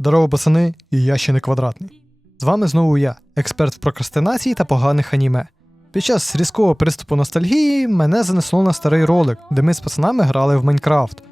Здорово, пацани, і я ще не квадратний. З вами знову я, експерт в прокрастинації та поганих аніме. Під час різкого приступу ностальгії мене занесло на старий ролик, де ми з пацанами грали в Майнкрафт.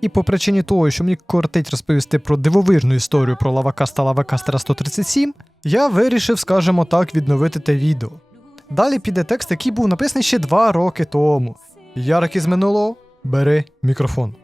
І по причині того, що мені кортить розповісти про дивовижну історію про лавакаста лавакастера 137, я вирішив, скажімо так, відновити те відео. Далі піде текст, який був написаний ще два роки тому. Ярик із минулого, бери мікрофон.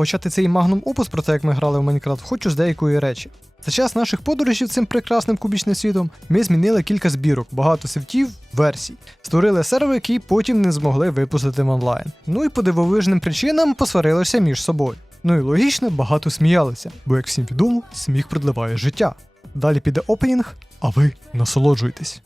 Почати цей магнум опус про те, як ми грали в Майнкрафт, хочу з деякої речі. За час наших подорожів цим прекрасним кубічним світом ми змінили кілька збірок, багато світів, версій. Створили сервер, який потім не змогли випустити в онлайн. Ну і по дивовижним причинам посварилися між собою. Ну і логічно, багато сміялися, бо як всім відомо, сміх продливає життя. Далі піде опенінг, а ви насолоджуйтесь.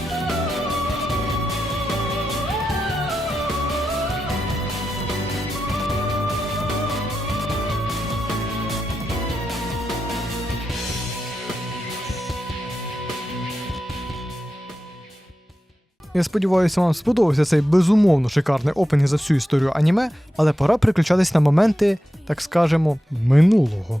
Я сподіваюся, вам сподобався цей безумовно шикарний опенінг за всю історію аніме, але пора приключатись на моменти, так скажемо, минулого.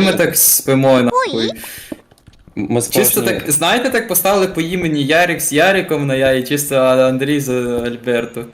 Ми так спимо нахуй. Ми Чисто так, знаєте, так поставили по імені Ярик з Яриком на я і чисто Андрій з Альберто.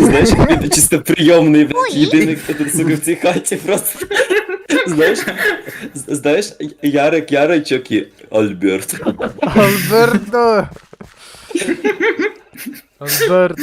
Знаєш, він чисто прийомний, блядь, єдиний, хто тут, сука, в цій хаті просто. Знаєш, знаєш, Ярик, Яричок і Альберт. Альберто! Альберто.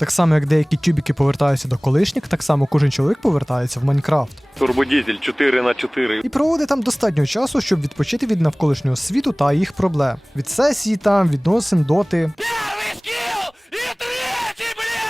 Так само, як деякі тюбіки повертаються до колишніх, так само кожен чоловік повертається в Майнкрафт. Турбодізель 4 на 4 І проводить там достатньо часу, щоб відпочити від навколишнього світу та їх проблем. Від сесії там, відносин, доти.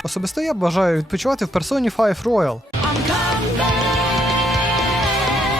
Особисто я бажаю відпочивати в персоні 5 Royal.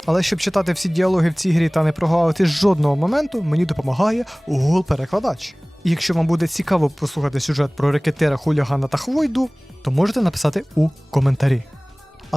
Але щоб читати всі діалоги в цій грі та не прогавити жодного моменту, мені допомагає Google перекладач. І якщо вам буде цікаво послухати сюжет про рекетера, хулігана та хвойду, то можете написати у коментарі.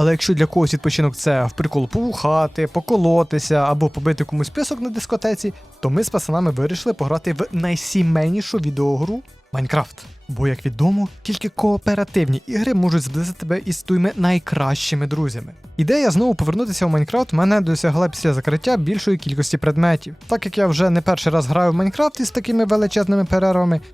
Але якщо для когось відпочинок це в прикол повухати, поколотися або побити комусь писок на дискотеці, то ми з пацанами вирішили пограти в найсімейнішу відеогру Майнкрафт. Бо, як відомо, тільки кооперативні ігри можуть зблизити тебе із твоїми найкращими друзями. Ідея знову повернутися в Майнкрафт мене досягла після закриття більшої кількості предметів. Так як я вже не перший раз граю в Майнкрафт із такими величезними перервами,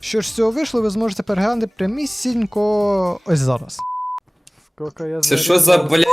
що ж з цього вийшло, ви зможете переглянути прямісінько ось зараз. Скільки я Це що за, блядь,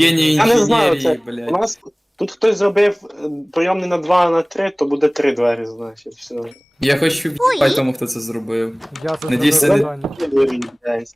геній Я не знаю, інженерії, у блядь. нас тут хтось зробив е, прийомний на 2 а на 3, то буде 3 двері, значить, все. Я хочу в'їбать тому, хто це зробив. Я це Надіюсь, зробив це- задання. І двері, блядь.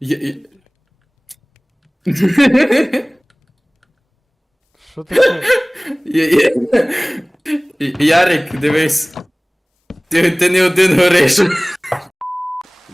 Я- я- Що таке? Я- я- Я- Ярик, дивись. Ти, ти не один гориш.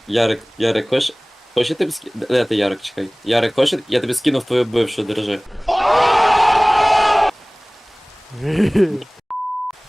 Ярик, Ярик, хочеш? Хочеш я тобі ски... Де ти, Ярик, чекай. Ярик, хочеш? Я тобі скинув твою бившу, держи.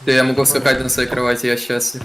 Ти, я можу скакати на своїй кроваті, я щаслив.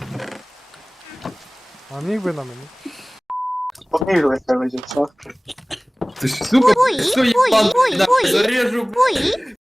А міг би на мене? Побігли, короче, все. Ты ж, сука, что ебан, да, зарежу, блядь.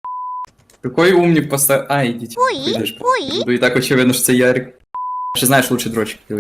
Какой умник поставил... А, идите. Идешь, Буду и так очевидно, что это Ярик. Вообще знаешь лучше дрочек, как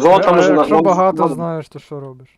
Говорится. Золото може на... Якщо багато знаєш, то що робиш?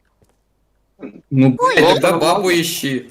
Ну, тогда бабу ищи.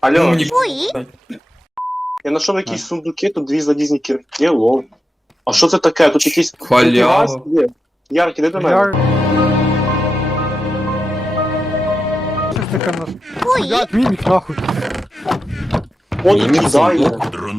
Алло, Умник. я знайшов якісь сундуки, тут дві залізні кірки, лол. А що це таке? Тут якісь... Халява. Є. Ярик, іди до мене. Я... Щось таке наш... Блядь, мімік нахуй. От Ні, кидає.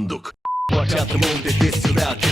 сундук. Watch out the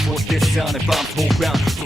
what this sound and bomb smoke round. So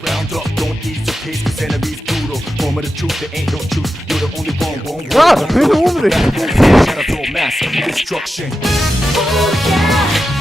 your cause enemies brutal. Moment of truth, there ain't no truth. You're the only one, one, one. А, він умний! Shout out to mass destruction. Oh, yeah.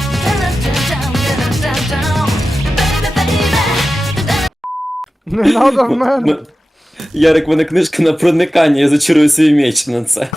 Не надо в мене! Ярик, в мене книжка на проникання, я зачарую свій меч на це.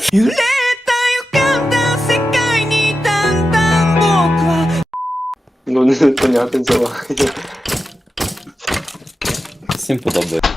Ну, не непонятне діло. Всім подобається.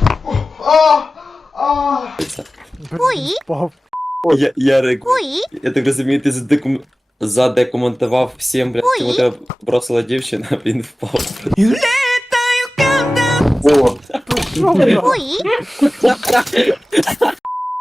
Впав. Я, Ярик, я так розумію, ти задекум... задекоментував всім, блядь, чому тебе бросила дівчина, а він впав. О,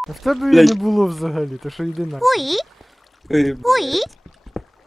В тебе Блядь. не було взагалі, то що йди на. Ой,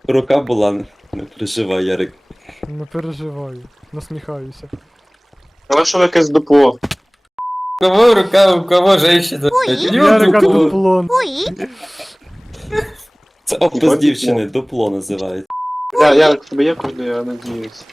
Рука була, не- не переживай, Ярик. Не переживаю, насміхаюся. але що якесь дупло? У кого рука, у кого женщина? Ярика дуплон. Це опис дівчини, дупло називається. Я, я, в тебе є куди, я надіюсь.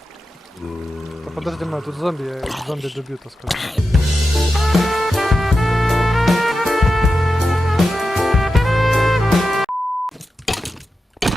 Та подожди мене, тут зомбі, я як зомбі доб'ю, то скажу.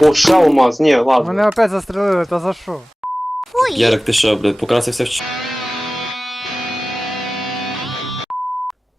О, ще алмаз, ні, ладно. Мене опять застрелили, та за що? Ярик, ти що, блядь, покрасився в ч...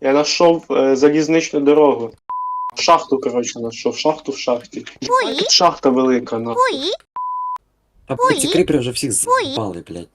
Я знайшов е, залізничну дорогу. Шахту, коротше, знайшов. Шахту в шахті. Ой. Тут шахта велика, нахуй. А блядь, ці кріпери вже всіх збали, блядь.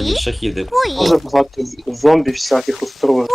І шахіди. Дуже багато зомбі всяких устроїв.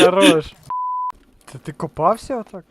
Хорош. Це ти копався отак?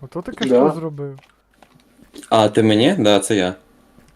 Ото ти Да. кашку зробив. А, ти мені? Да, це я.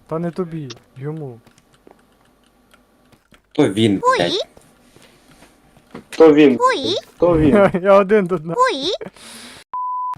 Та не тобі, йому. То він, блядь. То він. То він. Я, я один тут на.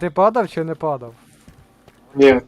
Ти падав чи не падав? Ні.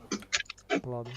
Ладно.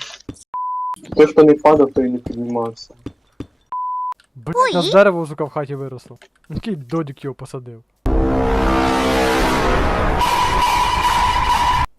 Той, хто не падав, той не піднімався. Блін, на дерево сука в хаті виросло. Який додік його посадив.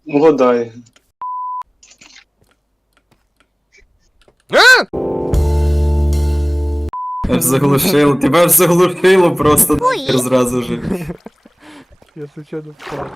Вгадай. Аж заглушило, тебе аж заглушило просто зразу же. Я случайно впав.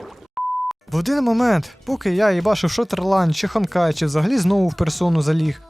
В один момент, поки я їбашив Шотерланд чи Ханкай, чи взагалі знову в персону заліг.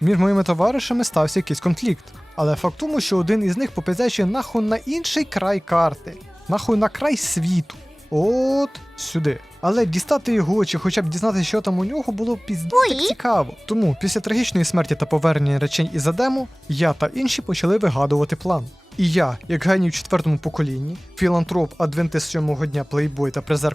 Між моїми товаришами стався якийсь конфлікт. Але факт в тому, що один із них попізячує нахуй на інший край карти, нахуй на край світу. От сюди. Але дістати його чи хоча б дізнатися, що там у нього, було так цікаво. Тому після трагічної смерті та повернення речень із Адему, я та інші почали вигадувати план. І я, як геній в четвертому поколінні, філантроп Адвентист сьомого дня плейбой та призер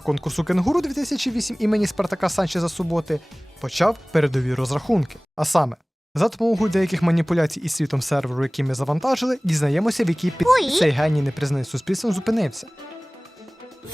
конкурсу Кенгуру 2008 імені Спартака Санчеза Суботи, почав передові розрахунки. А саме, за допомогою деяких маніпуляцій із світом серверу, які ми завантажили, дізнаємося, в якій під цей геній непризнаний суспільством зупинився.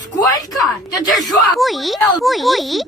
Сколько? Да ты шо?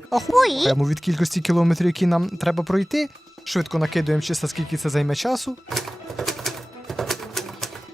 Ахуємо від кількості кілометрів, які нам треба пройти. Швидко накидуємо чисто скільки це займе часу.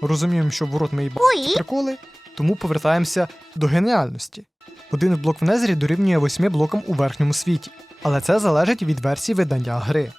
Розуміємо, що ворот ми їбали приколи, тому повертаємося до геніальності. Один блок в Незері дорівнює 8 блокам у верхньому світі, але це залежить від версії видання гри.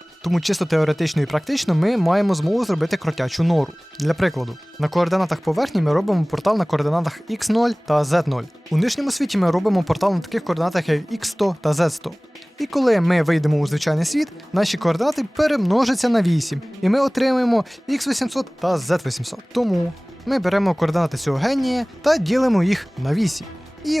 Тому чисто теоретично і практично ми маємо змогу зробити кротячу нору. Для прикладу, на координатах поверхні ми робимо портал на координатах x0 та z0. У нижньому світі ми робимо портал на таких координатах, як x100 та z100. І коли ми вийдемо у звичайний світ, наші координати перемножаться на 8, і ми отримаємо x800 та z800. Тому ми беремо координати цього генія та ділимо їх на 8. І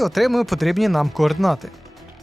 отримуємо потрібні нам координати.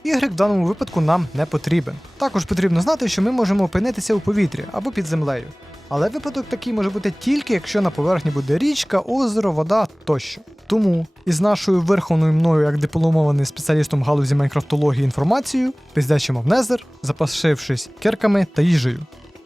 Y в даному випадку нам не потрібен. Також потрібно знати, що ми можемо опинитися у повітрі або під землею. Але випадок такий може бути тільки якщо на поверхні буде річка, озеро, вода тощо. Тому із нашою верховною мною як дипломованим спеціалістом галузі майнкрафтології інформацією пиздячимо в Незер, запасившись кірками та їжею.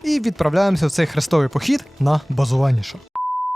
І відправляємося в цей хрестовий похід на базуваніше.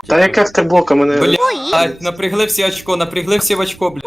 Та яка в блока мене. Блядь, напрягли всі очко, напрягли всі в очко, блядь.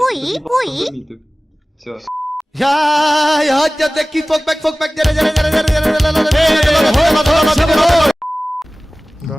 Ой, ой. Все.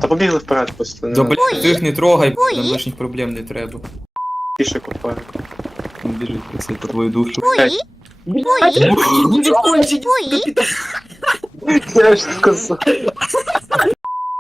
Та побігли вперед просто. Да, Не блядь, ти їх не трогай, нам лишніх проблем не треба. піше копаю. Він біжить це по твою душу. Я ж сказав.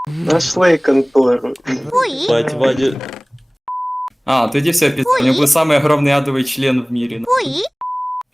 Нашли контору. Бать, Вадя. А, тоді все під. У нього був самий огромний адовий член в мірі.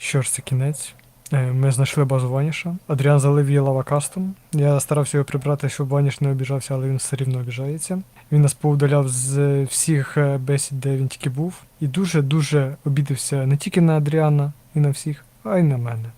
Що ж, це кінець. Е, Ми знайшли базу Ваніша. Адріан залив її лавакастом. Я старався його прибрати, щоб Ваніш не обіжався, але він все рівно обіжається. Він нас поудаляв з всіх е, бесід, де він тільки був. І дуже-дуже обідався не тільки на Адріана і на всіх, а й на мене.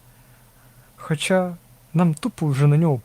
Хоча нам тупо вже на нього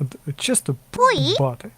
от, чисто бати.